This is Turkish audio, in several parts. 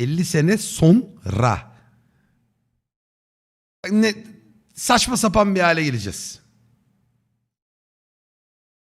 50 sene sonra. Ne saçma sapan bir hale geleceğiz.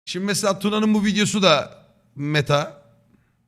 Şimdi mesela Tuna'nın bu videosu da meta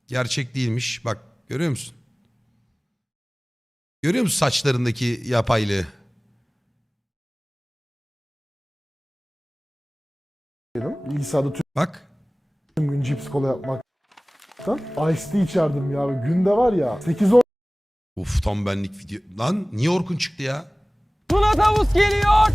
gerçek değilmiş. Bak görüyor musun? Görüyor musun saçlarındaki yapaylığı? Bilgisayarda Bak. tüm gün cips kola yapmaktan. Ice tea içerdim ya. Günde var ya 8-10 Uf tam benlik video. Lan niye Orkun çıktı ya? Tuna tavus geliyor.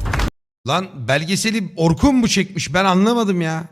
Lan belgeseli Orkun mu çekmiş ben anlamadım ya.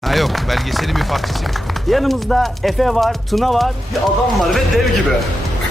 Ha yok belgeselin bir parçasıymış. Yanımızda Efe var, Tuna var. Bir adam var ve dev gibi.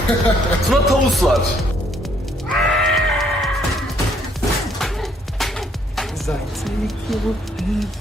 Tuna tavus var.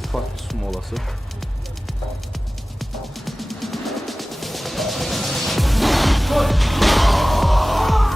Ufak bir su molası.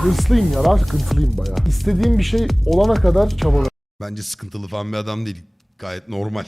Hırslıyım ya. Ben sıkıntılıyım bayağı. İstediğim bir şey olana kadar çabalarım. Bence sıkıntılı falan bir adam değil. Gayet normal.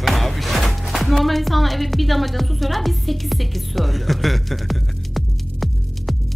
Sen abi işte. Normal insanlar eve bir damacana su söyler, biz 8-8 söylüyoruz.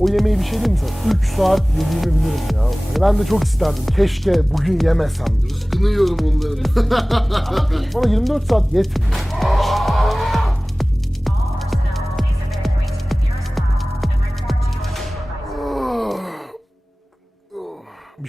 O yemeği bir şey diyeyim mi sana? 3 saat yediğimi bilirim ya. Hani ben de çok isterdim. Keşke bugün yemesem. Rızkını yiyorum onların. Bana 24 saat yetmiyor.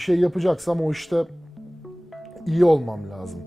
Şey yapacaksam o işte iyi olmam lazım.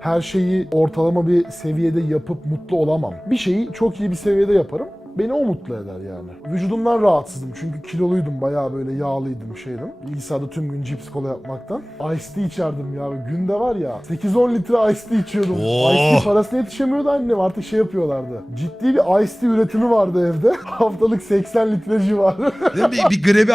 Her şeyi ortalama bir seviyede yapıp mutlu olamam. Bir şeyi çok iyi bir seviyede yaparım. Beni o mutlu eder yani. Vücudumdan rahatsızdım çünkü kiloluydum bayağı böyle yağlıydım şeydim. Bilgisayarda tüm gün cips kola yapmaktan. Ice tea içerdim ya. Günde var ya 8-10 litre ice tea içiyordum. Oo. Ice tea parasına yetişemiyordu annem artık şey yapıyorlardı. Ciddi bir ice tea üretimi vardı evde. Haftalık 80 litre civarı. Değil mi? bir, bir grebi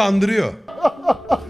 andırıyor.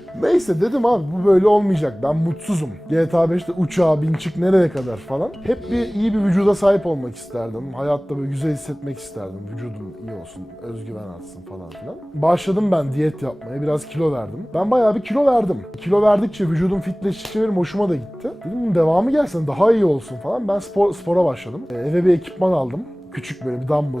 Neyse dedim abi bu böyle olmayacak. Ben mutsuzum. GTA 5'te uçağa bin çık nereye kadar falan. Hep bir iyi bir vücuda sahip olmak isterdim. Hayatta böyle güzel hissetmek isterdim. Vücudum iyi olsun, özgüven artsın falan filan. Başladım ben diyet yapmaya. Biraz kilo verdim. Ben bayağı bir kilo verdim. Kilo verdikçe vücudum fitleştikçe benim hoşuma da gitti. Dedim devamı gelsin daha iyi olsun falan. Ben spor, spora başladım. Ee, eve bir ekipman aldım. Küçük böyle bir dumbbell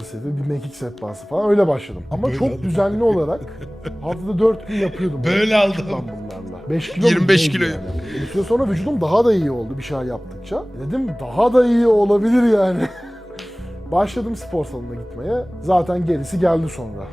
seti, bir mekik sehpası falan öyle başladım. Ama çok düzenli olarak haftada 4 gün yapıyordum. Böyle aldım. Dumbbell'larla. 5 kilo 25 neydi kiloyu. Yani. Bir süre sonra vücudum daha da iyi oldu bir şeyler yaptıkça. Dedim daha da iyi olabilir yani. Başladım spor salonuna gitmeye. Zaten gerisi geldi sonra.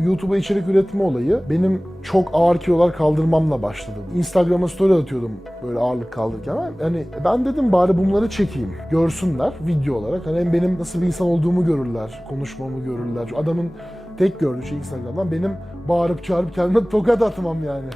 YouTube'a içerik üretme olayı benim çok ağır kilolar kaldırmamla başladı. Instagram'a story atıyordum böyle ağırlık kaldırırken. Hani ben dedim bari bunları çekeyim. Görsünler video olarak. Hani hem benim nasıl bir insan olduğumu görürler, konuşmamı görürler. Adamın tek gördüğü şey Instagram'dan benim bağırıp çağırıp kendime tokat atmam yani.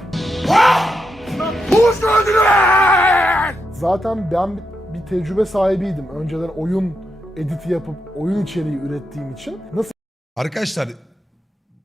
Zaten ben bir tecrübe sahibiydim. Önceden oyun editi yapıp oyun içeriği ürettiğim için nasıl Arkadaşlar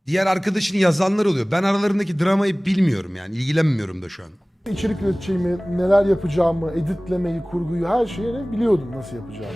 diğer arkadaşını yazanlar oluyor. Ben aralarındaki dramayı bilmiyorum yani. ilgilenmiyorum da şu an. içerik üreteceğimi, neler yapacağımı, editlemeyi, kurguyu her şeyi biliyordum nasıl yapacağımı.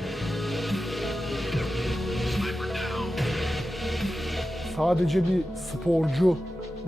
Sadece bir sporcu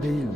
değilim.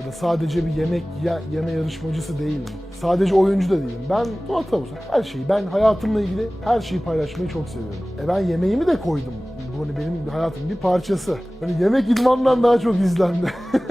Ya da sadece bir yemek ye- yeme yarışmacısı değilim. Sadece oyuncu da değilim. Ben Fuat Tavus. Her şeyi, ben hayatımla ilgili her şeyi paylaşmayı çok seviyorum. E ben yemeğimi de koydum. Bu hani benim hayatımın bir parçası. Hani yemek idmandan daha çok izlendi.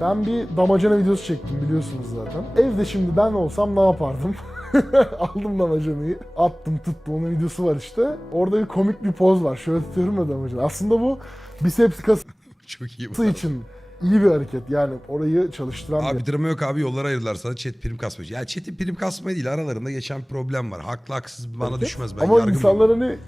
Ben bir damacana videosu çektim biliyorsunuz zaten. Evde şimdi ben olsam ne yapardım? Aldım damacanayı, attım tuttum. Onun videosu var işte. Orada bir komik bir poz var. Şöyle tutuyorum ya damacana. Aslında bu biceps kası Çok iyi. bu. için iyi bir hareket. Yani orayı çalıştıran bir Abi drama yok abi yollara ayırdılar sana chat prim kasmıyor. Ya chat'in prim kasmayı değil aralarında geçen bir problem var. Haklı haksız bana düşmez ben Ama yargım insanlar hani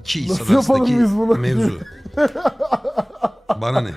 İki Nasıl yapalım arasındaki biz bunu? mevzu. bana ne?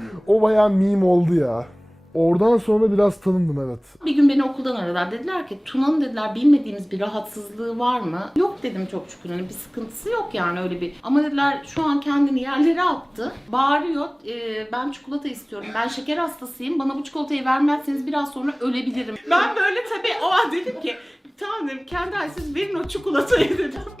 o bayağı meme oldu ya. Oradan sonra biraz tanındım evet. bir gün beni okuldan aradılar. Dediler ki Tuna'nın dediler bilmediğimiz bir rahatsızlığı var mı? Yok dedim çok şükür. Hani bir sıkıntısı yok yani öyle bir. Ama dediler şu an kendini yerlere attı. Bağırıyor. "Ee, ben çikolata istiyorum. Ben şeker hastasıyım. Bana bu çikolatayı vermezseniz biraz sonra ölebilirim. Ben böyle tabii o an dedim ki Tamam dedim kendi ya siz verin o çikolatayı dedim.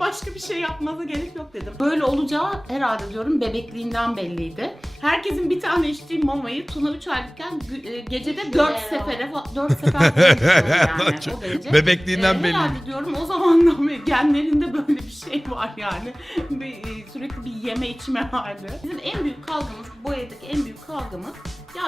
Başka bir şey yapmanıza gerek yok dedim. Böyle olacağı herhalde diyorum bebekliğinden belliydi. Herkesin bir tane içtiği mamayı Tuna 3 aylıkken gü- e, gecede 4 sefere fa- 4 sefer falan içiyor yani o derece. Bebekliğinden Ee, belli. Herhalde diyorum o zamandan beri genlerinde böyle bir şey var yani. Bir, e, sürekli bir yeme içme hali. Bizim en büyük kavgamız, bu evdeki en büyük kavgamız ya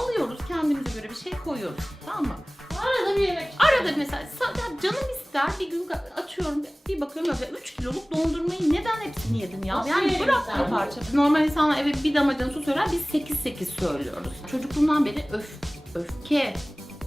alıyoruz kendimize göre bir şey koyuyoruz tamam mı? Arada bir yemek. Arada mesela ya canım ister bir gün açıyorum bir bakıyorum ya 3 kiloluk dondurmayı neden hepsini yedin ya? Nasıl yani bırak bir parça. Normal insanlar eve bir damacana su söyler biz 8-8 söylüyoruz. Çocukluğumdan beri öf, öfke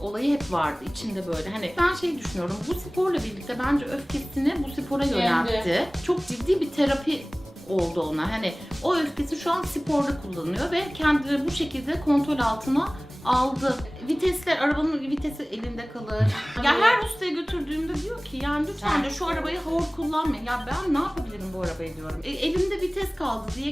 olayı hep vardı içinde böyle. Hani ben şey düşünüyorum bu sporla birlikte bence öfkesini bu spora yöneltti. Çok ciddi bir terapi oldu ona. Hani o öfkesi şu an sporda kullanıyor ve kendini bu şekilde kontrol altına aldı. Vitesler, arabanın vitesi elinde kalır. ya her ustaya götürdüğümde diyor ki yani lütfen de şu arabayı hor kullanmayın. Ya ben ne yapabilirim bu arabayı diyorum. E, elimde vites kaldı diye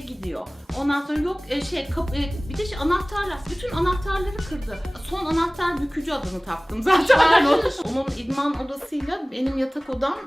gidiyor. Ondan sonra yok e, şey kap, e, bir de şey, anahtarlar. Bütün anahtarları kırdı. Son anahtar bükücü adını taktım zaten. Onun idman odasıyla benim yatak odam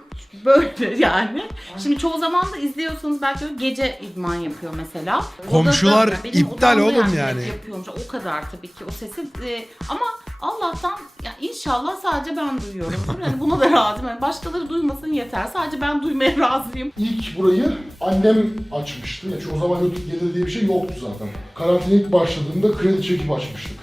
böyle yani. Şimdi çoğu zaman da izliyorsanız belki öyle gece idman yapıyor mesela. Komşular Odada- benim iptal odamda oğlum yani. Yapıyormuş. O kadar tabii ki o sesi. E, ama Allah'tan ya inşallah sadece ben duyuyorum. Yani buna da razıyım. Yani başkaları duymasın yeter. Sadece ben duymaya razıyım. İlk burayı annem açmıştı. Yani o zaman YouTube gelir diye bir şey yoktu zaten. Karantina ilk başladığında kredi çekip açmıştık.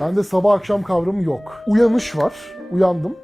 Bende sabah akşam kavramı yok. Uyanış var. Uyandım.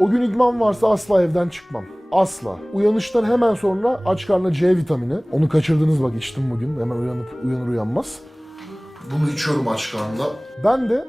O gün idman varsa asla evden çıkmam. Asla. Uyanıştan hemen sonra aç karnına C vitamini. Onu kaçırdınız bak içtim bugün. Hemen uyanıp uyanır uyanmaz. Bunu içiyorum aç karnında. Ben de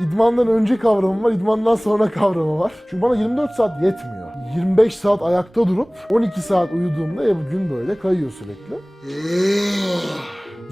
idmandan önce kavramı var, idmandan sonra kavramı var. Çünkü bana 24 saat yetmiyor. 25 saat ayakta durup 12 saat uyuduğumda ev gün böyle kayıyor sürekli.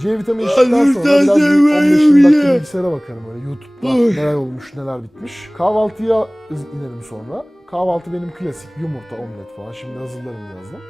C vitamini içtikten sonra biraz bir 15 dakika bilgisayara bakarım öyle YouTube'da neler olmuş neler bitmiş. Kahvaltıya inerim sonra. Kahvaltı benim klasik yumurta, omlet falan. Şimdi hazırlarım birazdan.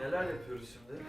Neler yapıyoruz şimdi?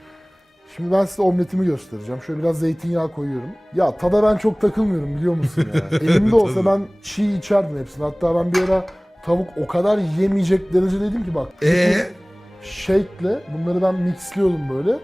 Şimdi ben size omletimi göstereceğim. Şöyle biraz zeytinyağı koyuyorum. Ya tada ben çok takılmıyorum biliyor musun ya? Elimde olsa ben çiğ içerdim hepsini. Hatta ben bir ara tavuk o kadar yemeyecek derecedeydim ki bak. Ee, Shake'le bunları ben mixliyordum böyle.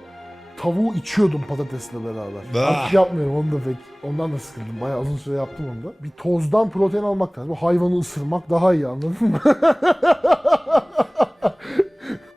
Tavuğu içiyordum patatesle beraber. Ah. Artık yapmıyorum onu da pek. Ondan da sıkıldım. Bayağı uzun süre yaptım onu da. Bir tozdan protein almak lazım. Bu hayvanı ısırmak daha iyi anladın mı?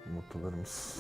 Yumurtalarımız.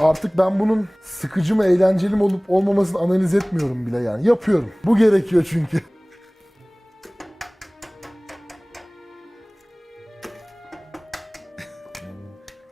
Artık ben bunun sıkıcı mı eğlenceli mi olup olmamasını analiz etmiyorum bile yani. Yapıyorum. Bu gerekiyor çünkü.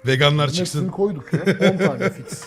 Veganlar Hepsini çıksın. koyduk ya. 10 tane fix.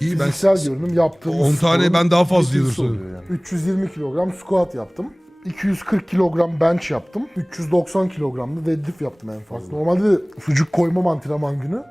İyi ben Fiziksel görünüm yaptığımız 10 tane sporun ben daha fazla oluyor yani. 320 kilogram squat yaptım. 240 kilogram bench yaptım. 390 kilogram da deadlift yaptım en fazla. Normalde de sucuk koymam antrenman günü.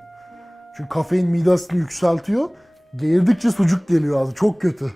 Çünkü kafein mide asitini yükseltiyor. Geğirdikçe sucuk geliyor ağzı. Çok kötü.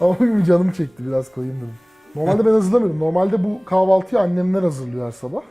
Ama bugün canım çekti biraz koyayım dedim. Normalde ben hazırlamıyorum. Normalde bu kahvaltıyı annemler hazırlıyor her sabah.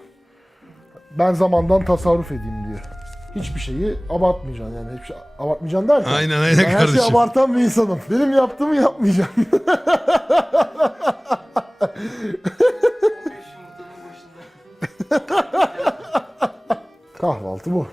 Ben zamandan tasarruf edeyim diye. Hiçbir şeyi abartmayacaksın yani. Hiçbir şey abartmayacaksın derken. Aynen aynen Ben her kardeşim. şeyi abartan bir insanım. Benim yaptığımı yapmayacaksın. 15 yumurtanın başında. Kahvaltı bu.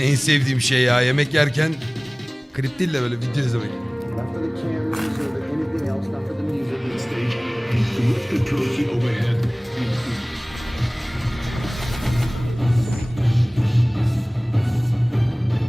En sevdiğim şey ya yemek yerken klip değil de böyle video izlemek.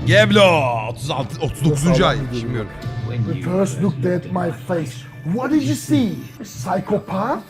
Geblo 36 39. ay. Bilmiyorum. The first looked at my face. What did you see? Psychopath?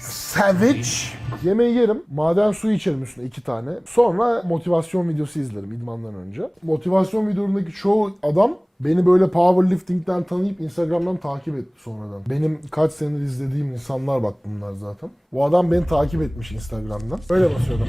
Savage? Yemeği yerim. Maden suyu içerim üstüne iki tane. Sonra motivasyon videosu izlerim idmandan önce. Motivasyon videolarındaki çoğu adam beni böyle powerlifting'den tanıyıp Instagram'dan takip etti sonradan. Benim kaç senedir izlediğim insanlar bak bunlar zaten. Bu adam beni takip etmiş Instagram'dan. Öyle basıyordum.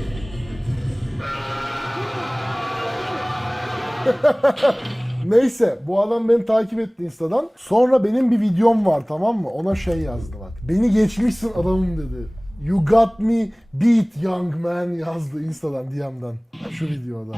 Neyse bu adam beni takip etti Insta'dan. Sonra benim bir videom var tamam mı? Ona şey yazdı bak. Beni geçmişsin adamım dedi. You got me beat young man yazdı Insta'dan DM'den. Şu videoda.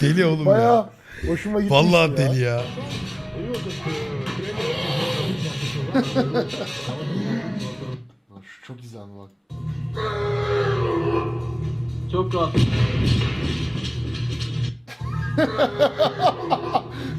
Deli oğlum Baya ya. hoşuma gitmişti Vallahi ya. deli ya. Şu çok güzel bak. Çok rahat.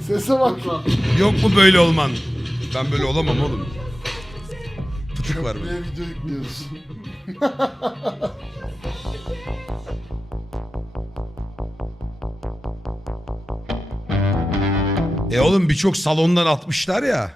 Sese bak. Yok mu böyle olman? Ben böyle olamam oğlum. Fıtık var Buraya böyle. video yüklüyoruz. E oğlum birçok salondan atmışlar ya.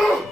Oh!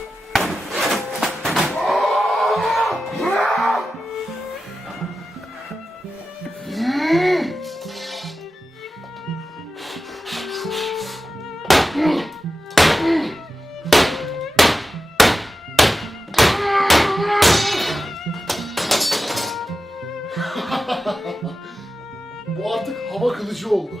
Kılıcı oldu.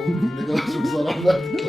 Oğlum ne kadar çok zarar verdi.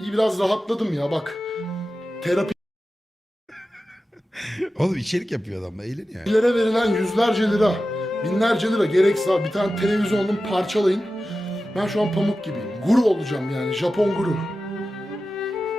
İyi biraz rahatladım ya bak. Terapilere Oğlum içerik yapıyor adam. Eğleniyor. ya. verilen yüzlerce lira, binlerce lira gerekse bir tane televizyonun parçalayın. Ben şu an pamuk gibiyim. Guru olacağım yani. Japon guru.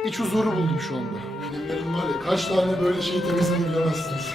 İç huzuru buldum şu anda. Filmlerin var ya kaç tane böyle şey bilemezsiniz.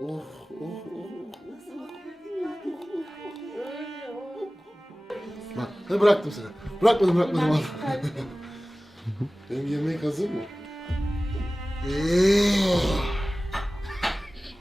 Oh, oh. Bak, hadi bıraktım seni. Bırakmadım, bırakmadım. al. Benim yemek hazır mı?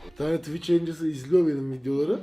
Bir tane Twitch yayıncısı izliyor benim videoları.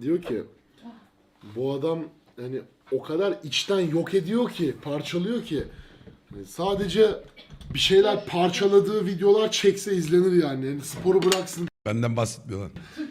Diyor ki bu adam hani o kadar içten yok ediyor ki, parçalıyor ki hani sadece bir şeyler parçaladığı videolar çekse izlenir yani. yani sporu bıraksın, Benden bahsetmiyor lan.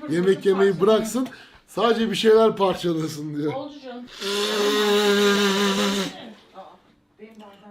yemek yemeyi bıraksın, sadece bir şeyler parçalasın diyor.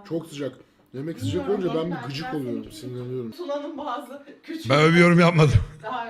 Çok sıcak. Yemek sıcak olunca ben bir gıcık oluyorum, sinirleniyorum. Tuna'nın bazı küçük Ben öyle bir yorum yapmadım.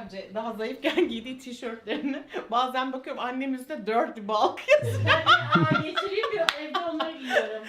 Daha önce daha zayıfken giydiği tişörtlerini bazen bakıyorum annem üstünde dirty bulk yazıyor. Geçireyim bir evde onları giyiyorum.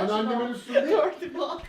Anneannemin üstünde, dirty bulk.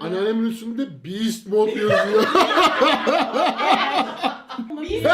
anneannemin üstünde Beast Mode yazıyor. Biz...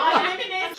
Annemin en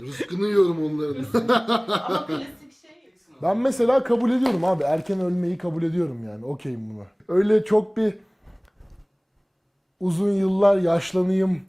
Rızkını yiyorum onların. ama klasik. Ben mesela kabul ediyorum abi. Erken ölmeyi kabul ediyorum yani. Okeyim buna. Öyle çok bir uzun yıllar yaşlanayım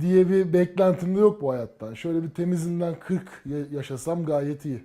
diye bir beklentim de yok bu hayattan. Şöyle bir temizinden 40 ya- yaşasam gayet iyi.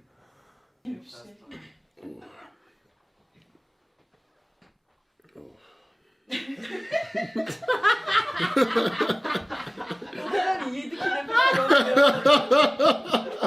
Hani yedi ki nefes alıyor.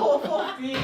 Of of diye.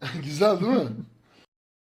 Güzel değil mi?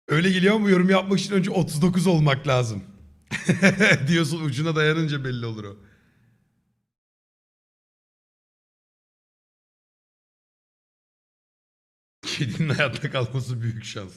Öyle geliyor ama yorum yapmak için önce 39 olmak lazım. Diyorsun ucuna dayanınca belli olur o. Kedinin hayatta kalması büyük şans.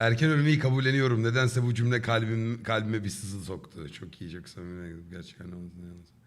Erken ölmeyi kabulleniyorum. Nedense bu cümle kalbim, kalbime bir sızı soktu. Çok iyi, çok samimi. Gerçekten olmasın yalnız.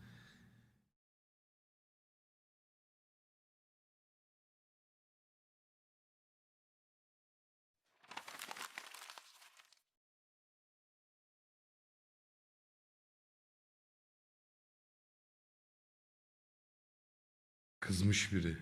Kızmış biri.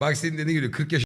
Bak senin dediğin gibi 40 yaş